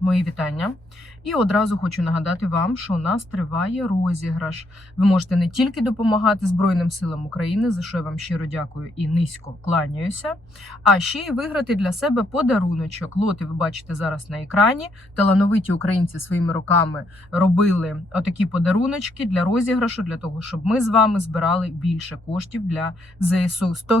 Мої вітання. І одразу хочу нагадати вам, що у нас триває розіграш. Ви можете не тільки допомагати Збройним силам України, за що я вам щиро дякую і низько кланяюся, а ще й виграти для себе подаруночок. Лоти ви бачите зараз на екрані. Талановиті українці своїми руками робили отакі подаруночки для розіграшу, для того, щоб ми з вами збирали більше коштів для ЗСУ. 100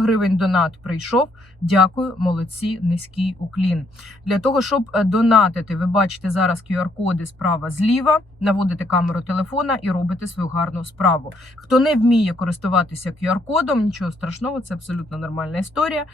гривень донат прийшов. Дякую, молодці, низький уклін. Для того, щоб е, донатити, ви бачите зараз QR-коди справа зліва, наводите камеру телефона і робите свою гарну справу. Хто не вміє користуватися QR-кодом, нічого страшного, це абсолютно нормальна історія.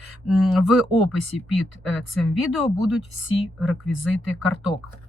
В описі під е, цим відео будуть всі реквізити карток.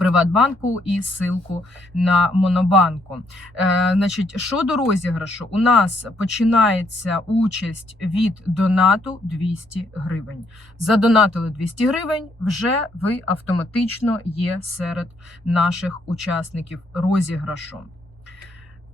Приватбанку і ссылку на Монобанку. Е, значить, щодо розіграшу, у нас починається участь від донату 200 гривень. Задонатили 200 гривень, вже ви автоматично є серед наших учасників розіграшу.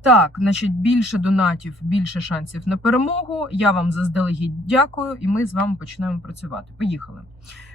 Так, значить, більше донатів, більше шансів на перемогу. Я вам заздалегідь дякую, і ми з вами почнемо працювати. Поїхали.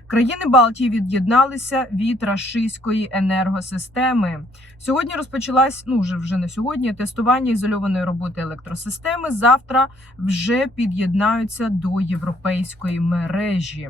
Країни Балтії від'єдналися від рашистської енергосистеми. Сьогодні розпочалась, ну вже вже не сьогодні, тестування ізольованої роботи електросистеми. Завтра вже під'єднаються до європейської мережі.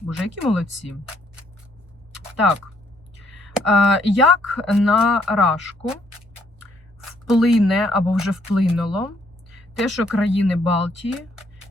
Боже, які молодці. Так. Е, як на рашку вплине або вже вплинуло те, що країни Балтії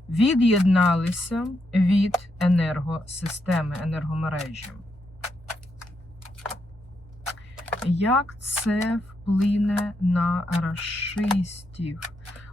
від'єдналися від енергосистеми, енергомережі. Як це вплине на рашистів?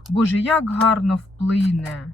Боже, як гарно вплине.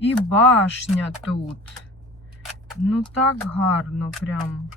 І башня тут. Ну, так гарно прям.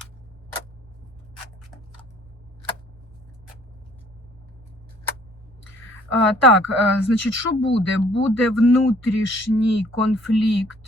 Так, е, значить, що буде? Буде внутрішній конфлікт,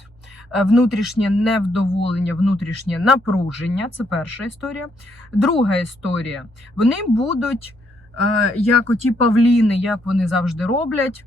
е, внутрішнє невдоволення, внутрішнє напруження. Це перша історія. Друга історія. Вони будуть, е, як оті павліни, як вони завжди роблять.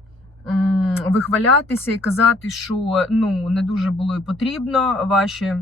Вихвалятися і казати, що ну не дуже було і потрібно ваші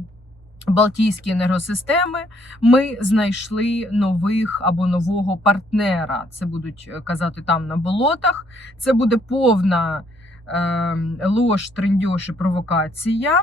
Балтійські енергосистеми ми знайшли нових або нового партнера. Це будуть е, казати там на болотах. Це буде повна е, лож, трендьош і провокація.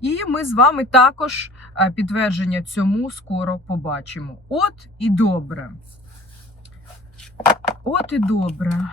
І ми з вами також е, підтвердження цьому скоро побачимо. От і добре. От і добре.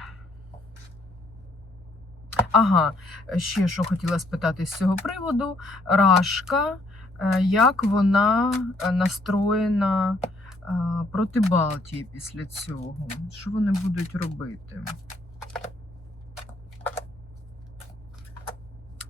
Ага, ще що хотіла спитати з цього приводу. Рашка. Е, як вона е, настроєна е, проти Балтії після цього. Що вони будуть робити?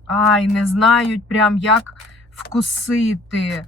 Ай, не знають прям як вкусити.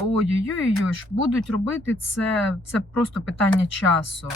Ой-ой-ой, будуть робити це, це просто питання часу.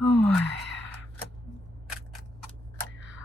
Ой.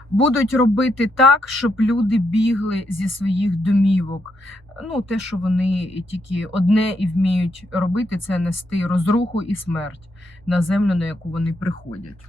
Будуть робити так, щоб люди бігли зі своїх домівок. Ну, те, що вони тільки одне і вміють робити, це нести розруху і смерть на землю, на яку вони приходять.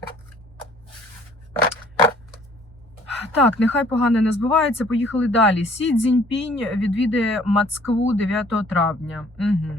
Так, нехай погане не збувається. Поїхали далі. Сі Цзіньпінь відвідає Москву 9 травня. Угу.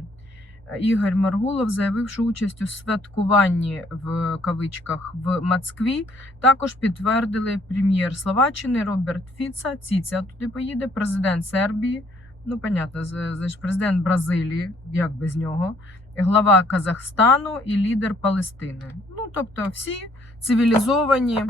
Ігор Маргулов заявив, що участь у святкуванні в кавичках в Москві також підтвердили прем'єр Словаччини Роберт Фіца. Ціця туди поїде, президент Сербії. Ну, понятно, значить, президент Бразилії, як без нього, глава Казахстану і лідер Палестини. Ну, тобто, всі цивілізовані,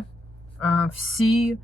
всі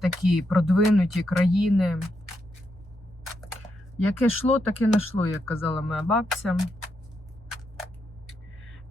такі продвинуті країни. Яке йшло, таке не йшло, як казала моя бабця.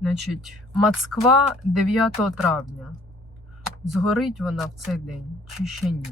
Значить, Москва 9 травня. Згорить вона в цей день, чи ще ні?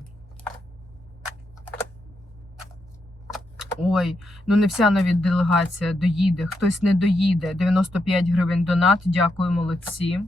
Ой, ну не вся навіть делегація доїде, хтось не доїде. 95 гривень донат. Дякую, молодці.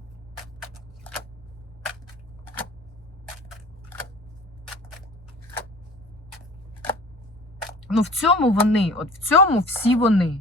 Ну, в цьому вони, от в цьому всі вони.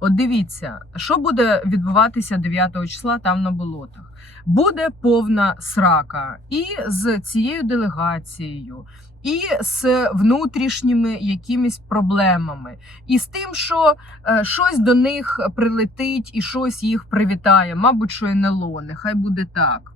От дивіться, що буде відбуватися 9 числа там на болотах. Буде повна срака і з цією делегацією, і з внутрішніми якимись проблемами, і з тим, що е, щось до них прилетить і щось їх привітає. Мабуть, що НЛО, нехай буде так.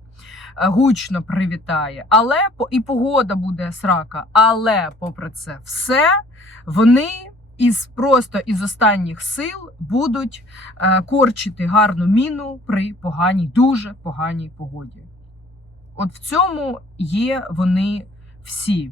Е, Гучно привітає, але і погода буде срака. Але, попри це все, вони із просто із останніх сил будуть е, корчити гарну міну при поганій, дуже поганій погоді. От в цьому є вони всі.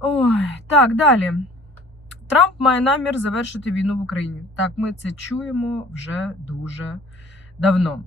Ой, так, далі. Трамп має намір завершити війну в Україні. Так, ми це чуємо вже дуже давно.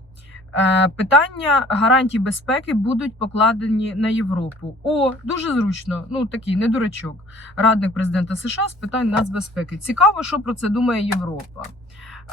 Е, питання гарантій безпеки будуть покладені на Європу. О, дуже зручно. Ну такий не дурачок. Радник президента США з питань нацбезпеки. Цікаво, що про це думає Європа.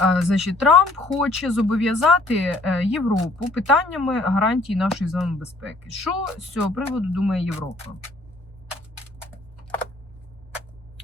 Е, Значить, Трамп хоче зобов'язати е, Європу питаннями гарантій нашої з безпеки. Що з цього приводу думає Європа?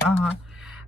Ага.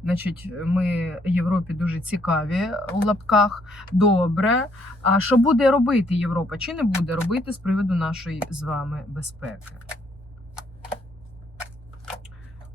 Значить, ми Європі дуже цікаві у лапках. Добре. А що буде робити Європа? Чи не буде робити з приводу нашої з вами безпеки?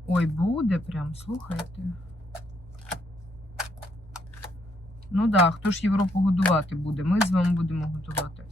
Ой, буде прям, слухайте. Ну да, хто ж Європу годувати буде? Ми з вами будемо готувати.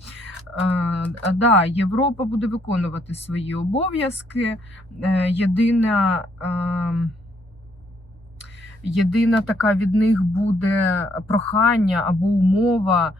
Е, да, Європа буде виконувати свої обов'язки. Е, єдина. Е, Єдина така від них буде прохання або умова,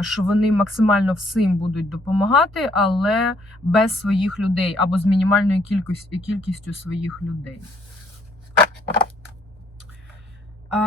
що вони максимально всім будуть допомагати, але без своїх людей або з мінімальною кількістю, кількістю своїх людей.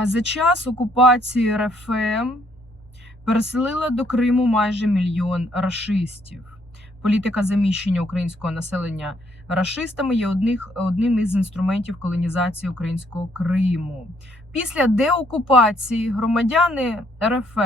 За час окупації РФМ переселила до Криму майже мільйон рашистів. Політика заміщення українського населення рашистами є одних, одним із інструментів колонізації українського Криму. Після деокупації громадяни РФ,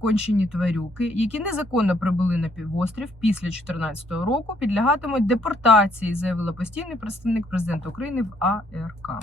кончені тварюки, які незаконно прибули на півострів після 2014 року, підлягатимуть депортації, заявила постійний представник президента України в АРК.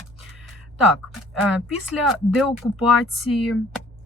Так, е, після деокупації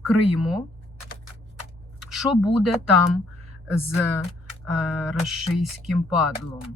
Криму, що буде там з е, рашистським падлом?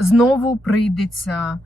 Знову прийдеться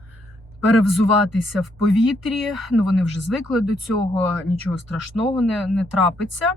перевзуватися в повітрі. Ну вони вже звикли до цього, нічого страшного не, не трапиться.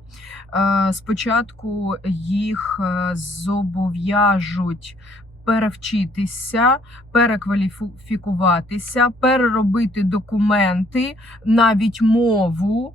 Е, Спочатку їх е, зобов'яжуть. Перевчитися, перекваліфікуватися, переробити документи, навіть мову.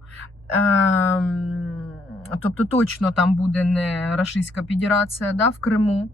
Ем, тобто точно там буде не Рашистська Федерація да, в Криму.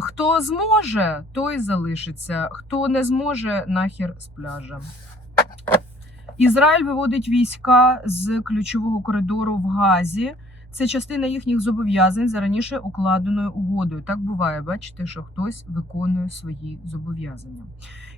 Хто зможе, той залишиться. Хто не зможе, нахер з пляжа. Ізраїль виводить війська з ключового коридору в Газі. Це частина їхніх зобов'язань за раніше укладеною угодою. Так буває, бачите, що хтось виконує свої зобов'язання.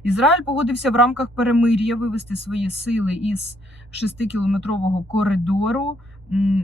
Ізраїль погодився в рамках перемир'я вивести свої сили із 6-кілометрового коридору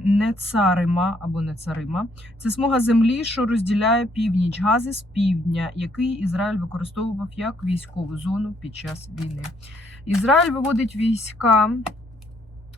Нецарима або Нецарима. Це смуга землі, що розділяє північ Гази з півдня, який Ізраїль використовував як військову зону під час війни. Ізраїль виводить війська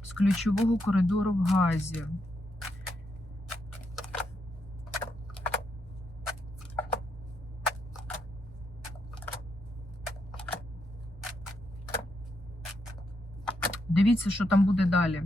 з ключового коридору в Газі. Дивіться, що там буде далі.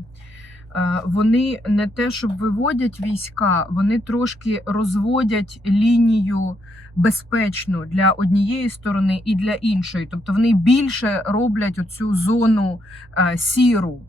Е, Вони не те, щоб виводять війська, вони трошки розводять лінію безпечну для однієї сторони і для іншої. Тобто вони більше роблять оцю зону е, сіру.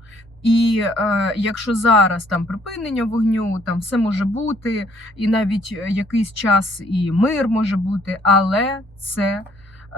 І е, якщо зараз там припинення вогню, там все може бути, і навіть якийсь час і мир може бути, але це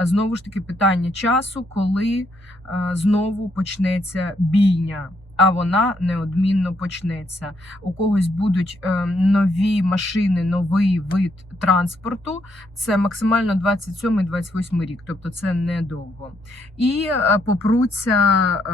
знову ж таки питання часу, коли е, знову почнеться бійня. А вона неодмінно почнеться. У когось будуть е, нові машини, новий вид транспорту. Це максимально 27-28 рік, тобто це недовго. І е, попруться е,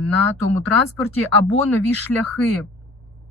на тому транспорті або нові шляхи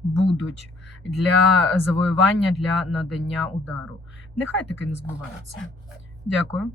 будуть для завоювання, для надання удару. Нехай таки не збувається. Дякую.